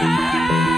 Bye.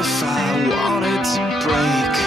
if I wanted to break